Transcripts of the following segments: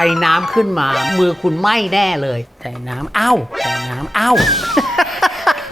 ไอน้ำขึ้นมา มือคุณไหม้แน่เลยใส่น้ำเอ้าใส่น้ำเอ้า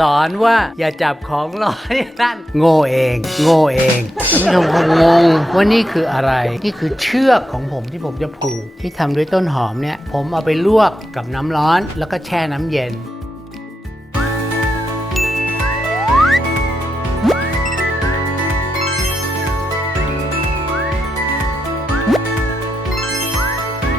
สอนว่าอย่าจับของลอยนั่นโง่เอง โง่เองท่านผู้ชมคงงงว่านี่คืออะไร นี่คือเชือกของผมที่ผมจะผูกที่ทำด้วยต้นหอมเนี่ย ผมเอาไปลวกกับน้ำร้อนแล้วก็แช่น้ำเย็น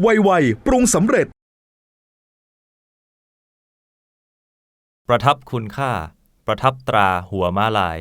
ไวๆปรุงสำเร็จ ประทับคุณค่า ประทับตราหัวม้าลาย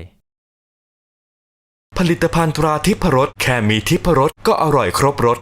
ผลิตภัณฑ์ตราทิพรสแค่มีทิพรสก็อร่อยครบรส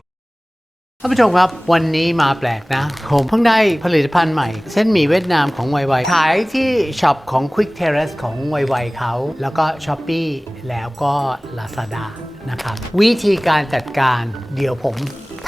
ท่านผู้ชมครับวันนี้มาแปลกนะ ผมเพิ่งได้ผลิตภัณฑ์ใหม่ เส้นหมี่เวียดนามของไวไวขายที่ช็อปของ Quick Terrace ของไวไวเขา แล้วก็ s h อ p e e แล้วก็ Lazada นะครับ วิธีการจัดการเดี๋ยวผม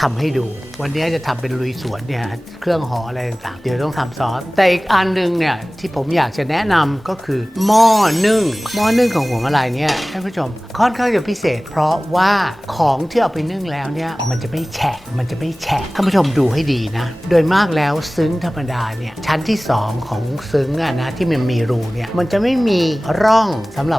ทำให้ดู วันนี้จะทำเป็นลุยสวนเนี่ยเครื่องห่ออะไรต่างๆ เดี๋ยวต้องทำซอส แต่อีกอันหนึงเนี่ยที่ผมอยากจะแนะนำก็คือหม้อนึ่งหม้อนึ่งของหัวมะลายเนี่ยท่านผู้ชม ค่อนข้างจะพิเศษ เพราะว่าของที่เอาไปนึ่งแล้วเนี่ยมันจะไม่แฉะมันจะไม่แฉะท่านผู้ชมดูให้ดีนะ โดยมากแล้วซึ้งธรรมดาเนี่ยชั้นที่ 2 ของซึ้งอะนะที่มันมีรูเนี่ยมันจะไม่มีร่องสำหรั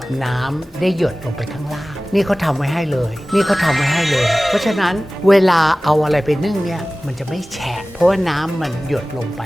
บน้ำได้หยดลงไปข้างล่าง นี่เขาทำไว้ให้เลย นี่เขาทำไว้ให้เลย เพราะฉะนั้นเวลาเอาอะไรไปนึ่งเนี่ยมันจะไม่แฉะเพราะว่าน้ำมันหยดลงไป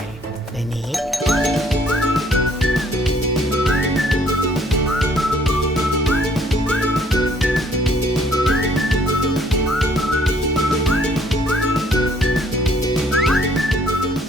ในนี้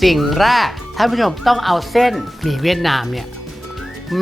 สิ่งแรกท่านผู้ชมต้องเอาเส้นหมี่เวียดนามเนี่ย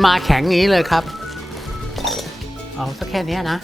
มาแข็งนี้เลยครับ เอาสักแค่นี้นะ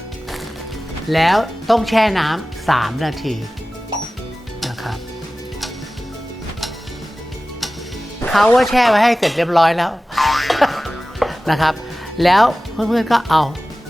แล้วต้องแช่น้ำสามนาที นะครับเขาว่าแช่ไว้ให้เสร็จเรียบร้อยแล้วนะครับ แล้วเพื่อนๆก็เอา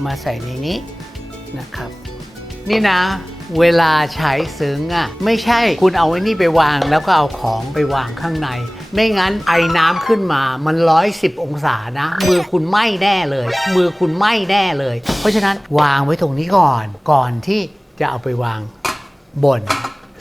มาใส่ในนี้นะครับ นี่นะ เวลาใช้ซึ้งอะไม่ใช่คุณเอาไอ้นี่ไปวาง แล้วก็เอาของไปวางข้างใน ไม่งั้นไอ้น้ำขึ้นมามันร้อยสิบองศานะ มือคุณไหม้แน่เลย มือคุณไหม้แน่เลย เพราะฉะนั้นวางไว้ตรงนี้ก่อนก่อนที่จะเอาไปวางบน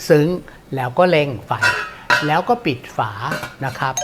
ซึ้ง แล้วก็เล็งไฟ แล้วก็ปิดฝานะครับ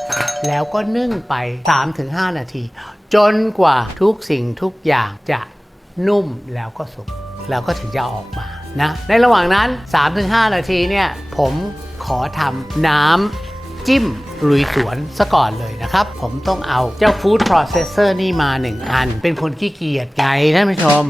แล้วก็นึ่งไป 3-5 นาที จนกว่าทุกสิ่งทุกอย่างจะนุ่มแล้วก็สุกแล้วก็ถึงจะออกมานะในระหว่างนั้น 3-5 นาทีเนี่ยผมขอทำน้ำจิ้มลุยสวนซะก่อนเลยนะครับ ผมต้องเอาเจ้า Food Processor นี่มา1อัน เป็นคนขี้เกียจไงท่านผู้ชม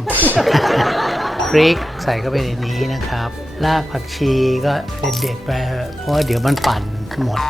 พริก ใส่เข้าไปในนี้นะครับ รากผักชีก็เด็ดๆไปเพราะว่าเดี๋ยวมันปั่นหมด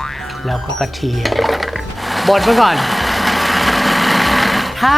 แล้วก็กระเทียมบดไปก่อน ถ้า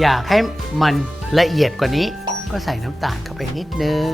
อยากให้มันละเอียดกว่านี้ ก็ใส่น้ำตาลเข้าไปนิดนึง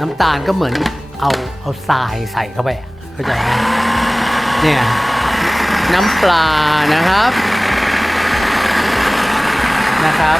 น้ำตาลก็เหมือนเอาเอาทรายใส่เข้าไปเข้าใจไหมเนี่ยน้ำปลานะครับนะครับ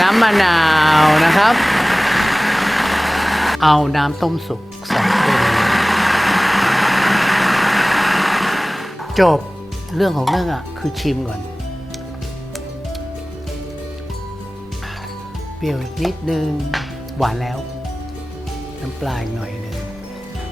น้ำมะนาวนะครับ เอาน้ำต้มสุกใส่ไปเลยจบเรื่องของเรื่องอะ คือชิมก่อน เปรี้ยวอีกนิดนึง หวานแล้ว น้ำปลาอีกหน่อยหนึ่ง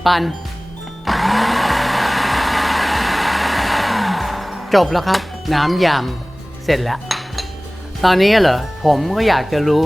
ปันจบแล้วครับ น้ำยำเสร็จแล้ว ตอนนี้เหรอ ผมก็อยากจะรู้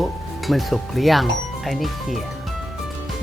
มันสุกหรือยังไอ้นี่เขี่ย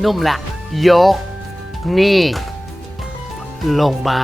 นุ่มละ ยก นี่ ลงมา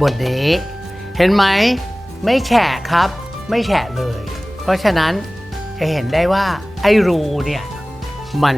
บนนี้ เห็นไหม ไม่แฉะครับ ไม่แฉะเลย เพราะฉะนั้นจะเห็นได้ว่า ไอ้รูเนี่ย มัน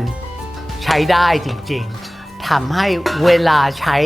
ใช้ได้จริงๆทำให้เวลาใช้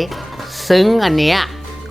ซึ้งอันเนี้ย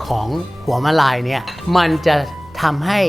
ของหัวมะลายเนี่ยมันจะทำให้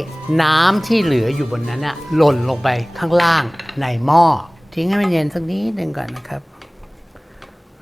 น้ำที่เหลืออยู่บนนั้นอะหล่นลงไปข้างล่างในหม้อทิ้งให้มันเย็นสักนิดหนึ่งก่อนนะครับ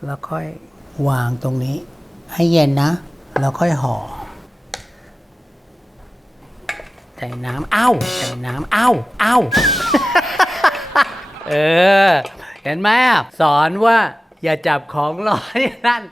แล้วค่อยวางตรงนี้ ให้เย็นนะ แล้วค่อยห่อใส่น้ำเอ้าใส่น้ำเอ้าเอ้าเออ เห็นไหมสอนว่าอย่าจับของลอยนั่น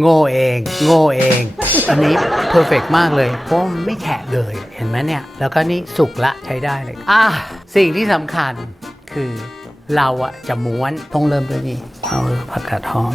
โง่เอง โง่เอง อันนี้เพอร์เฟกมากเลย เพราะมันไม่แฉะเลย เห็นไหมเนี่ย แล้วก็นี่สุกละใช้ได้เลย อะ สิ่งที่สำคัญคือเราอะจะม้วน ต้องเริ่มด้วยนี่เอาผักกาดหอม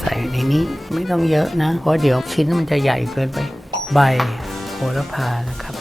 ใส่ในนี้ไม่ต้องเยอะนะ เพราะเดี๋ยวชิ้นมันจะใหญ่เกินไป ใบโหระพานะครับ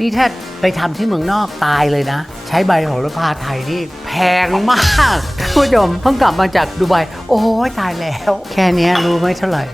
นี่ถ้าไปทำที่เมืองนอกตายเลยนะ ใช้ใบโหระพาไทยนี่แพงมากท่านผู้ชมเพิ่งกลับมาจากดูไบโอ้ยตายแล้ว แค่นี้รู้ไหมเท่าไหร่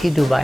ที่ดูไบ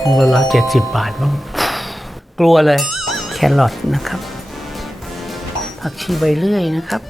คงละเจ็ดสิบบาทบ้างกลัวเลย แครอทนะครับ ผักชีใบเลื่อยนะครับ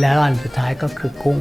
แล้วอันสุดท้ายก็คือกุ้ง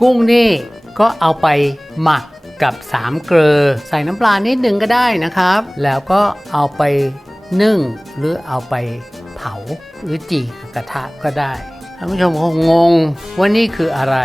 กุ้งนี่ก็เอาไปหมักกับสามเกลือ ใส่น้ำปลานิดนึงก็ได้นะครับ แล้วก็เอาไปนึ่งหรือเอาไปเผาหรือจีกระทะก็ได้ท่านผู้ชมคงงงว่านี่คืออะไร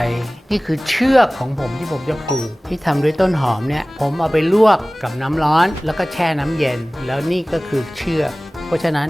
นี่คือเชือกของผมที่ผมจะปลูกที่ทำด้วยต้นหอมเนี่ยผมเอาไปลวกกับน้ำร้อน แล้วก็แช่น้ำเย็น แล้วนี่ก็คือเชือก เพราะฉะนั้น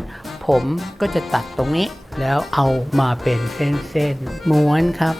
ผมก็จะตัดตรงนี้ แล้วเอามาเป็นเส้นๆม้วนครับ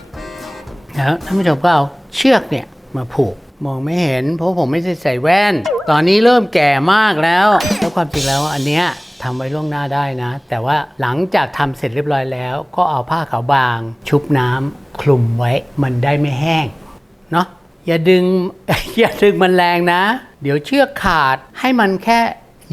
แล้วท่านผู้ชมก็เอาเชือกเนี่ยมาผูกมองไม่เห็น เพราะผมไม่ได้ใส่แว่น ตอนนี้เริ่มแก่มากแล้วแล้วความจริงแล้วอันเนี้ยทำไว้ล่วงหน้าได้นะ แต่ว่าหลังจากทำเสร็จเรียบร้อยแล้ว ก็เอาผ้าขาวบาง ชุบน้ำคลุมไว้มันได้ไม่แห้งเนาะอย่าดึงอย่าดึงมันแรงนะ เดี๋ยวเชือกขาดให้มันแค่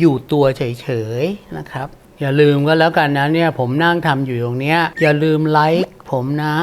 อยู่ตัวเฉยๆนะครับ อย่าลืมก็แล้วกันนะเนี่ยผมนั่งทำอยู่ตรงเนี้ยอย่าลืมไลค์ผมนะ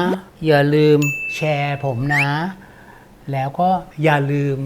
อย่าลืมแชร์ผมนะ แล้วก็อย่าลืม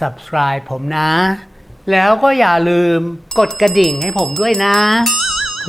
subscribe ผมนะ แล้วก็อย่าลืมกดกระดิ่งให้ผมด้วยนะ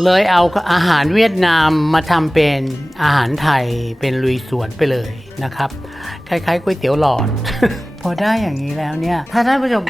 เลยเอาอาหารเวียดนามมาทำเป็นอาหารไทยเป็นลุยสวนไปเลยนะครับ คล้ายๆก๋วยเตี๋ยวหลอด พอได้อย่างนี้แล้วเนี่ย ถ้าท่านผู้ชม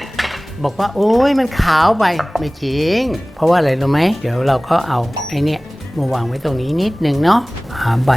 บอกว่าโอ้ยมันขาวไปไม่จริง เพราะว่าอะไรรู้ไหมเดี๋ยวเราก็เอาไอ้นี่มาวางไว้ตรงนี้นิดนึงเนาะหาใบ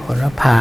โหระพา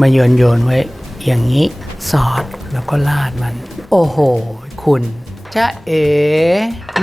มาโยนโยนไว้อย่างนี้สอดแล้วก็ลาดมัน โอ้โห คุณจะเอ๋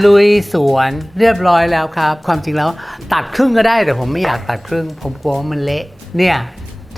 ลุยสวนเรียบร้อยแล้วครับ ความจริงแล้วตัดครึ่งก็ได้แต่ผมไม่อยากตัดครึ่ง ผมกลัวว่ามันเละเนี่ย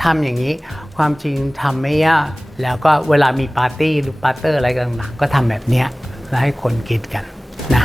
ทำอย่างนี้ ความจริงทำไม่ยาก แล้วก็เวลามีปาร์ตี้หรือปาร์เตอร์อะไรต่างๆ ก็ทำแบบเนี้ยแล้วให้คนกินกันนะ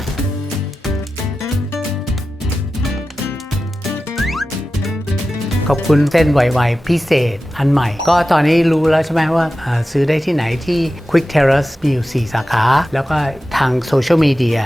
ขอบคุณเส้นไวๆพิเศษอันใหม่ ก็ตอนนี้รู้แล้วใช่ไหมว่าซื้อได้ที่ไหนที่ Quick Terrace มีอยู่ 4 สาขา แล้วก็ทางโซเชียลมีเดีย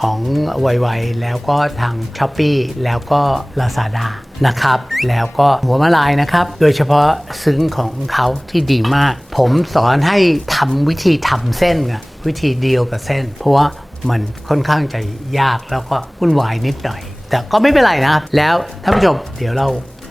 ของไวๆแล้วก็ทาง s h อ p e e แล้วก็ Lazada นะครับ แล้วก็หัวมาลายนะครับ โดยเฉพาะซึ้งของเขาที่ดีมาก ผมสอนให้ทำวิธีทำเส้นไงวิธีเดียวกับเส้น เพราะว่ามันค่อนข้างจะยากแล้วก็วุ่นวายนิดหน่อย แต่ก็ไม่เป็นไรนะครับแล้วท่านผู้ชมเดี๋ยวเรา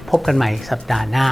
พบกันใหม่สัปดาห์หน้า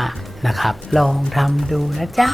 นะครับ ลองทำดูนะจ๊ะ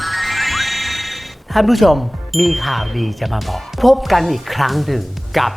ท่านผู้ชมมีข่าวดีจะมาบอก พบกันอีกครั้งหนึ่งกับ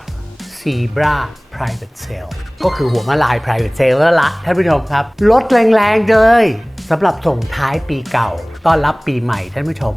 Zebra Private Sale ก็คือหัวมาลาย Private Sale แล้วละท่านผู้ชมครับ ลดแรงๆเลยสำหรับส่งท้ายปีเก่า ต้อนรับปีใหม่ท่านผู้ชม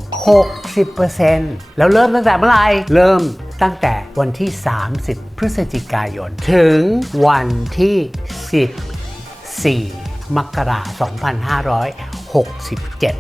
60%แล้วเริ่มตั้งแต่เมื่อไหร่เริ่มตั้งแต่วันที่ 30 พฤศจิกายน ถึงวันที่ 14 มกราคม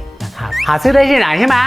2567 ครับ หาซื้อได้ที่ไหนใช่ไหม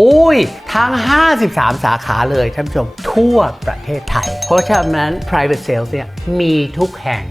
อุ้ย ทั้ง 53 สาขาเลยท่านผู้ชม ทั่วประเทศไทย เพราะฉะนั้น private sales เนี่ยมีทุกแห่ง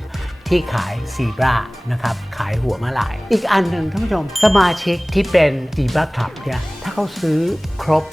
ที่ขายซีบรานะครับ ขายหัวมะลาย อีกอันหนึ่งท่านผู้ชม สมาชิกที่เป็นซีบราคลับเนี่ย ถ้าเขาซื้อครบ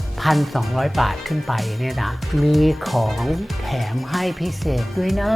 1,200 บาทขึ้นไปเนี่ยนะ มีของแถมให้พิเศษด้วยนะ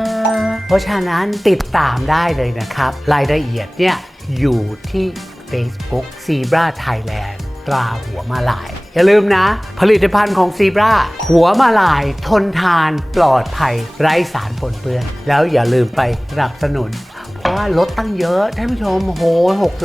เพราะฉะนั้นติดตามได้เลยนะครับ รายละเอียดเนี่ยอยู่ที่ Facebook Zebra Thailand ตราหัวมาลาย อย่าลืมนะ ผลิตภัณฑ์ของ Zebra หัวมาลาย ทนทานปลอดภัย ไร้สารปนเปื้อน แล้วอย่าลืมไปสนับสนุน เพราะว่าลดตั้งเยอะท่านผู้ชมโอ้โห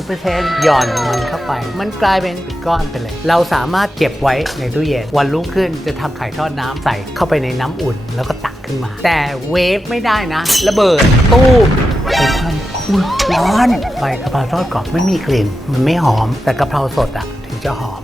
60%หย่อนมันเข้าไป มันกลายเป็นปิดก้อนไปเลย เราสามารถเก็บไว้ในตู้เย็นวันรุ่งขึ้นจะทำไข่ทอดน้ำใส่เข้าไปในน้ำอุ่นแล้วก็ตักขึ้นมา แต่เวฟไม่ได้นะ ระเบิดตู้มเป็นความ อุ่นร้อนใบกะเพราทอดกรอบไม่มีกลิ่น มันไม่หอม แต่กะเพราสดอะถึงจะหอม